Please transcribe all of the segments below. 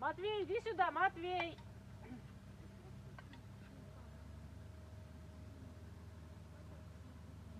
Матвей, иди сюда, Матвей.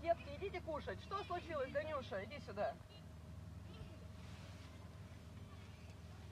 Детки, идите кушать. Что случилось, Данюша? Иди сюда.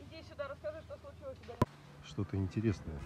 Иди сюда, расскажи, что случилось. Что-то интересное.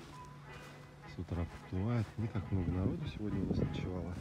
С утра подплывает. Не так много народу сегодня у нас ночевало.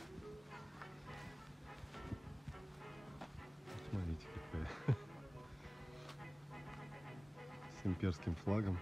С имперским флагом.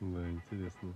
Да, интересно.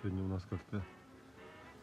Сегодня у нас как-то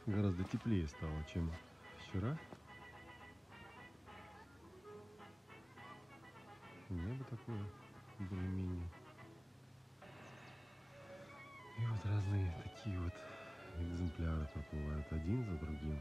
гораздо теплее стало, чем вчера. Небо такое более-менее. И вот разные такие вот экземпляры проплывают один за другим.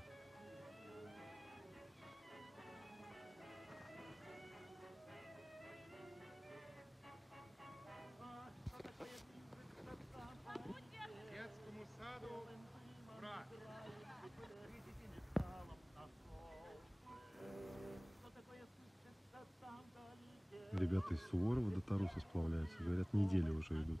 Ребята из Суворова до Таруса сплавляются. Говорят, недели уже идут.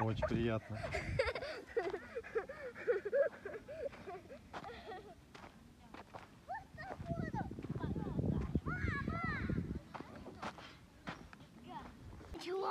Очень приятно.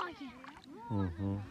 Угу.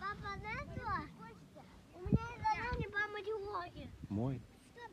Папа, знаешь что? У меня есть задание по математике. Мой.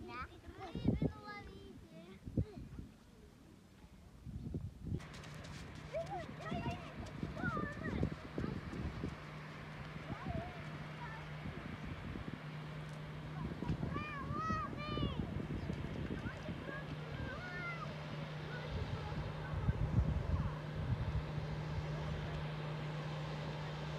Да.